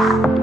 拜。